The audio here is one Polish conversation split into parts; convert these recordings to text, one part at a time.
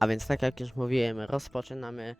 A więc tak jak już mówiłem, rozpoczynamy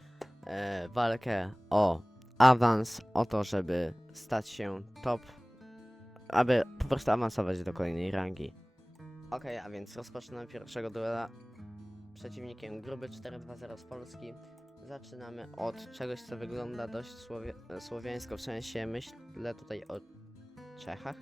e, walkę o awans, o to, żeby stać się top, aby po prostu awansować do kolejnej rangi. Okej, a więc rozpoczynamy pierwszego duela. Przeciwnikiem gruby 4-2-0 z Polski. Zaczynamy od czegoś, co wygląda dość słowie, e, słowiańsko, w sensie myślę tutaj o Czechach.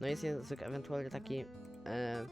No jest język ewentualnie taki e,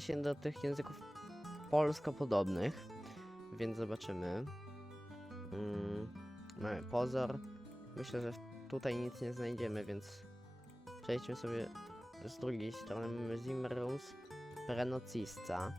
się do tych języków polsko-podobnych, więc zobaczymy. Mm, mamy pozor. Myślę, że tutaj nic nie znajdziemy, więc przejdźmy sobie z drugiej strony. Mamy Zimmerus Prenocista.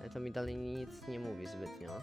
Ale to mi dalej nic nie mówi zbytnio.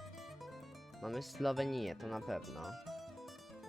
Mamy Słowenię, to na pewno.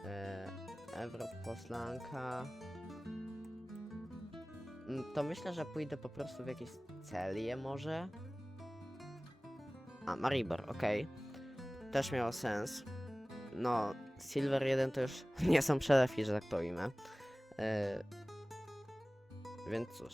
E, Europoslanka. Mm, To myślę, że pójdę po prostu w jakieś celie może. A, Maribor, okej. Też miało sens. No, Silver 1 to już nie są przelewi, że tak ujmę. E, więc cóż,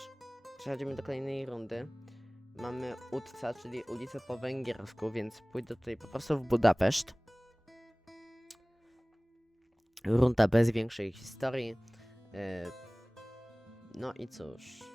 przechodzimy do kolejnej rundy. Mamy Utca, czyli ulicę po węgiersku, więc pójdę tutaj po prostu w Budapeszt. Runda bez większej historii. E, no i cóż.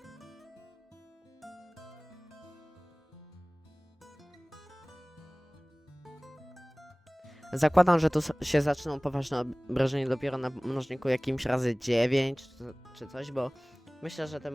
Zakładam, że tu się zaczną poważne obrażenia dopiero na mnożniku jakimś razy 9 czy, coś, bo myślę, że te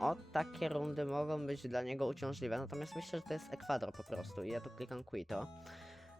o takie rundy mogą być dla niego uciążliwe. Natomiast myślę, że to jest Ekwador po prostu i ja tu klikam Quito.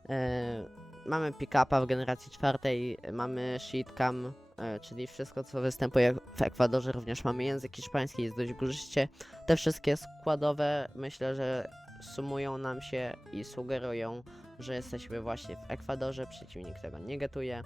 E, mamy pick-upa w generacji czwartej, mamy shitcam, e, czyli wszystko co występuje w Ekwadorze. Również mamy język hiszpański, jest dość górzyście. Te wszystkie składowe myślę, że sumują nam się i sugerują, że jesteśmy właśnie w Ekwadorze. Przeciwnik tego nie getuje.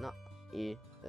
No i e,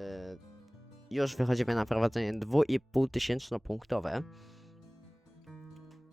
już wychodzimy na prowadzenie 2,5 tysięczno punktowe.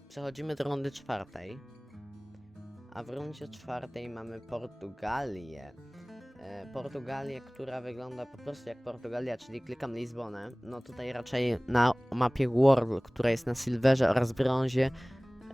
Przechodzimy do rundy czwartej. A w rundzie czwartej mamy Portugalię. E, Portugalię, która wygląda po prostu jak Portugalia, czyli klikam Lizbonę. No tutaj raczej na mapie World, która jest na silverze oraz brązie,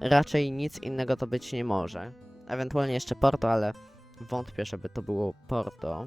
raczej nic innego to być nie może. Ewentualnie jeszcze Porto, ale wątpię, żeby to było Porto.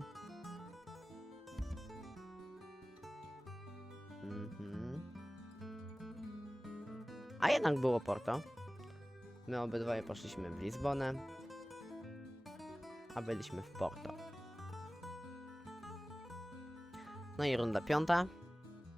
Mhm. A jednak było Porto. My obydwoje poszliśmy w Lizbonę, a byliśmy w Porto. No i runda piąta.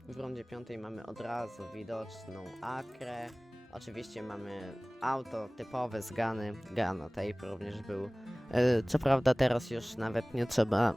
W rundzie piątej mamy od razu widoczną Akrę. Oczywiście mamy auto typowe z Gany. Gano Tape również był. E, Co prawda teraz już nawet nie trzeba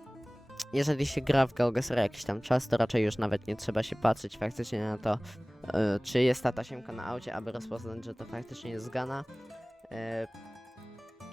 jeżeli się gra w Gaugesera jakiś tam czas, to raczej już nawet nie trzeba się patrzeć faktycznie na to, e, czy jest ta tasiemka na aucie, aby rozpoznać, że to faktycznie jest Gana. E,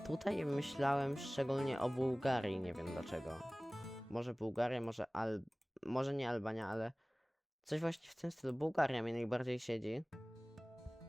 tutaj myślałem szczególnie o Bułgarii, nie wiem dlaczego. Może Bułgaria, może Al... może nie Albania, ale coś właśnie w tym stylu. Bułgaria mi najbardziej siedzi.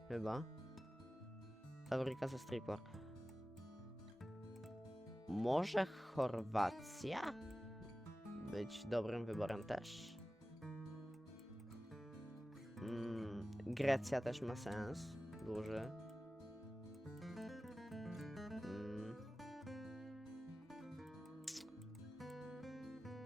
Chyba. Fabryka ze stripper. Może Chorwacja? być dobrym wyborem też. Mm, Grecja też ma sens. Duży.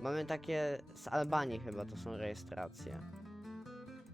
Mamy takie z Albanii chyba to są rejestracje.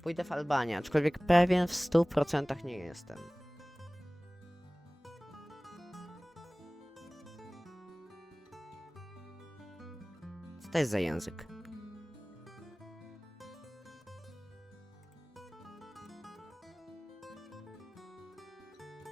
Pójdę w Albanię, aczkolwiek pewien w 100% nie jestem. Co to jest za język?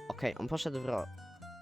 Okej, on poszedł w ro...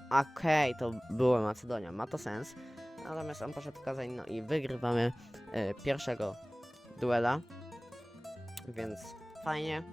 Okej, to była Macedonia, ma to sens. Natomiast on poszedł Kazań, no i wygrywamy e, pierwszego duela. Więc fajnie.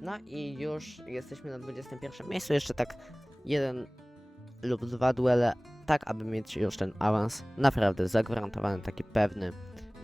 No i już jesteśmy na 21 miejscu. Jeszcze tak jeden lub dwa duele tak aby mieć już ten awans naprawdę zagwarantowany, taki pewny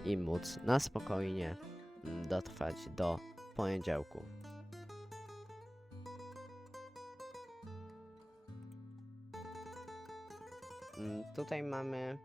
i móc na spokojnie mm, dotrwać do poniedziałku. Mm, Tutaj mamy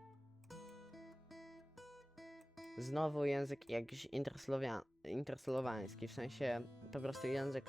znowu język jakiś intersolowański, w sensie po prostu język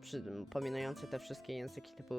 przy, pominujący te wszystkie języki typu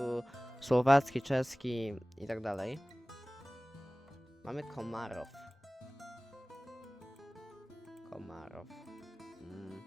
słowacki, czeski i tak dalej. Mamy Komarow. Komarow. Mm.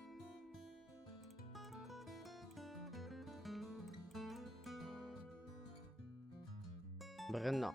Brno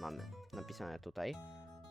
mamy napisane tutaj,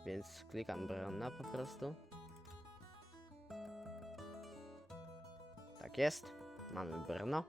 więc klikam Brno po prostu. Tak jest, mamy Brno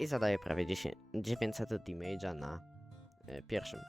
i zadaję prawie 10, 900 damage'a na y, pierwszym.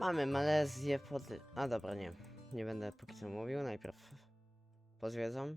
Mamy Malezję pod... A dobra, nie. Nie będę póki co mówił, najpierw pozwiedzam.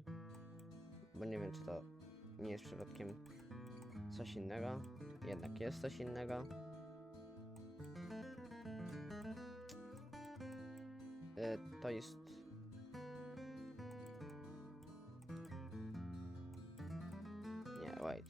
Bo nie wiem, czy to nie jest przypadkiem coś innego. Jednak jest coś innego. Y, to jest... Nie, wait.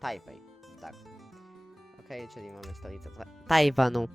Tajpej, tak. Okej, czyli mamy stolicę Ta Tajwanu.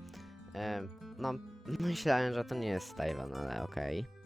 Em, no, myślałem, że to nie jest Tajwan, ale okej. Mhm.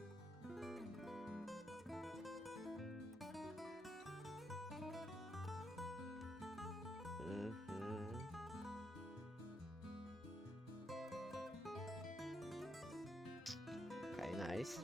Nice.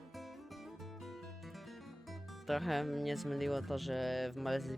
Trochę mnie zmyliło to, że w Malezji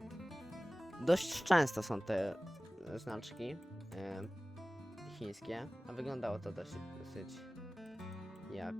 dość często są te e, znaczki e, chińskie, a wyglądało to dość, dosyć jak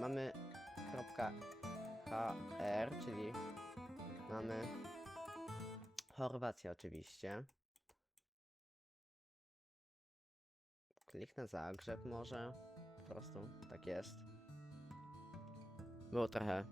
mamy kropka HR, czyli mamy Chorwację oczywiście. Kliknę Zagrzeb może. Po prostu tak jest. Było trochę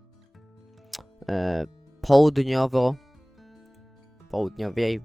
e, południowo południowiej.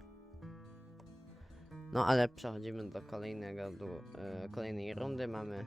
No ale przechodzimy do kolejnego, do, e, kolejnej rundy. Mamy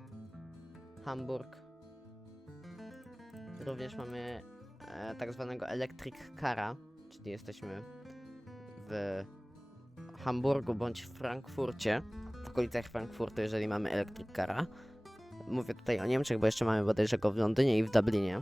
Hamburg. Również mamy e, tak zwanego Electric Cara, czyli jesteśmy w Hamburgu bądź w Frankfurcie, w okolicach Frankfurtu, jeżeli mamy Electric Cara. Mówię tutaj o Niemczech, bo jeszcze mamy bodajże go w Londynie i w Dublinie.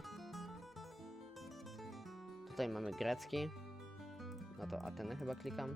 Tutaj mamy grecki. No to Ateny chyba klikam.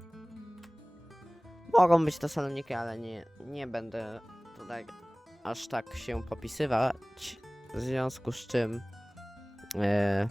Mogą być to saloniki, ale nie, nie będę tutaj aż tak się popisywać. W związku z czym. E,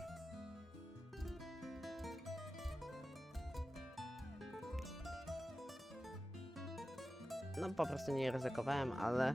no po prostu nie ryzykowałem, ale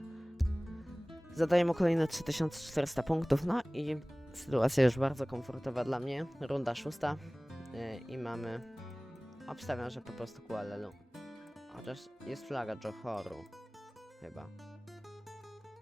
zadaję kolejne 3400 punktów. No i sytuacja już bardzo komfortowa dla mnie. Runda szósta. E, I mamy Obstawiam, że po prostu Kualelu. Chociaż jest flaga Johoru. Chyba.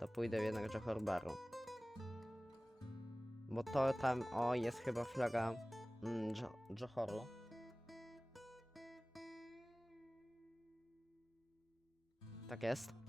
To pójdę jednak Johor Baru. Bo to tam, o, jest chyba flaga mm, jo Johoru. Tak jest.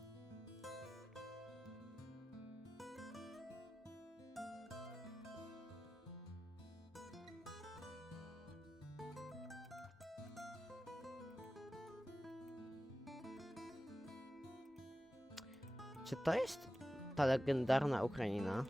Czy to jest ta legendarna Ukraina?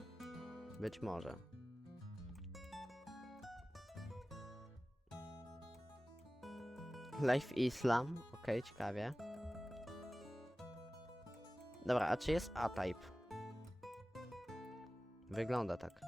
Być może. Life Islam? Okej, ciekawie. Dobra, a czy jest A-Type? Wygląda tak.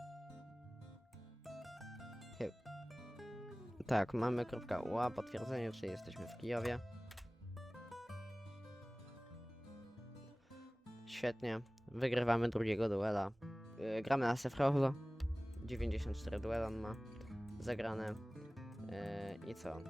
Tak, mamy kropka UA, potwierdzenie, czy jesteśmy w Kijowie. Świetnie. Wygrywamy drugiego duela. Yy, gramy na Sefrolo. 94 duel on ma zagrane. Yy, I co?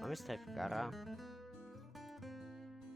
Mamy Strajkara.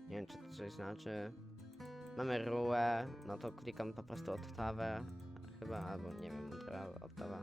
Nie wiem, czy to coś znaczy. Mamy Ruę, no to klikam po prostu Ottawę. Chyba, albo nie wiem, Ottawa.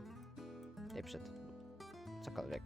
Nie przed. Cokolwiek.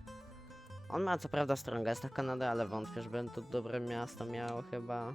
On ma co prawda Strongesta Kanady, ale wątpię, żeby to dobre miasto miało chyba.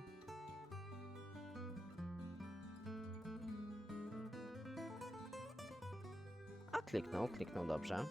Kliknął, kliknął dobrze.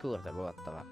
Kurde, była gotowa.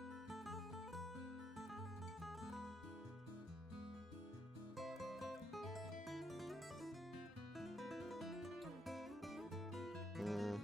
Mm.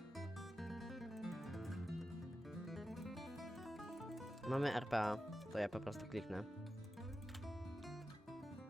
Mamy RPA, to ja po prostu kliknę.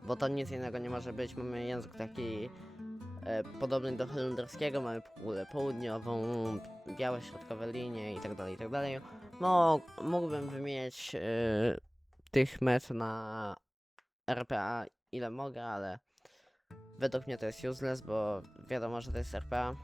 Bo to nic innego nie może być. Mamy język taki e, podobny do holenderskiego, mamy półkulę południową, białe środkowe linie i tak dalej, i tak. Mo mógłbym wymieniać e, tych met na RPA ile mogę, ale według mnie to jest useless, bo wiadomo, że to jest RPA.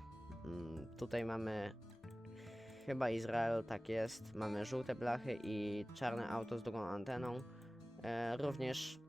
Mm, tutaj mamy chyba Izrael, tak jest. Mamy żółte blachy i czarne auto z długą anteną. E, również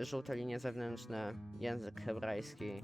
żółte linie zewnętrzne, język hebrajski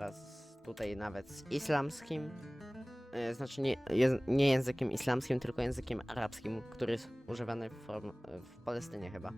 wraz tutaj nawet z islamskim. E, znaczy nie, nie językiem islamskim, tylko językiem arabskim, który jest używany w, form, w Palestynie chyba.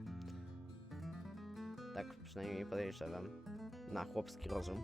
Tak przynajmniej podejrzewam. Na chłopski rozum.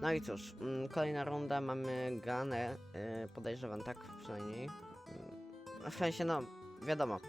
No i cóż, mm, kolejna runda, mamy Ganę, y, podejrzewam tak przynajmniej. Mm, W sensie, no, wiadomo,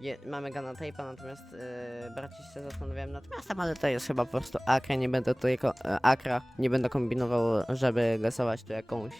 je, mamy Gana natomiast y, bardziej się zastanawiałem nad miastem, ale to jest chyba po prostu Akra, nie będę tu jako e, Akra, nie będę kombinował, żeby gasować tu jakąś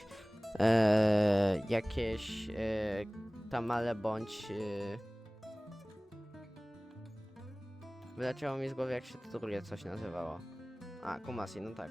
e, jakieś e, tamale bądź e, wyleciało mi z głowy jak się to drugie coś nazywało. A, Kumasi, no tak.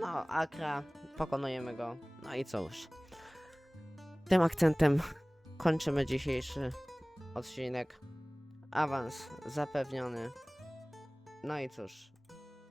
No, Akra, pokonujemy go. No i cóż. Tym akcentem kończymy dzisiejszy odcinek. Awans zapewniony. No i cóż.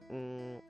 Mm,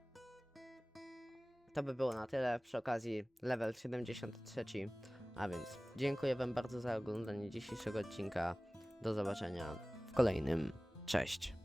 to by było na tyle. Przy okazji level 73. A więc dziękuję Wam bardzo za oglądanie dzisiejszego odcinka. Do zobaczenia w kolejnym. Cześć.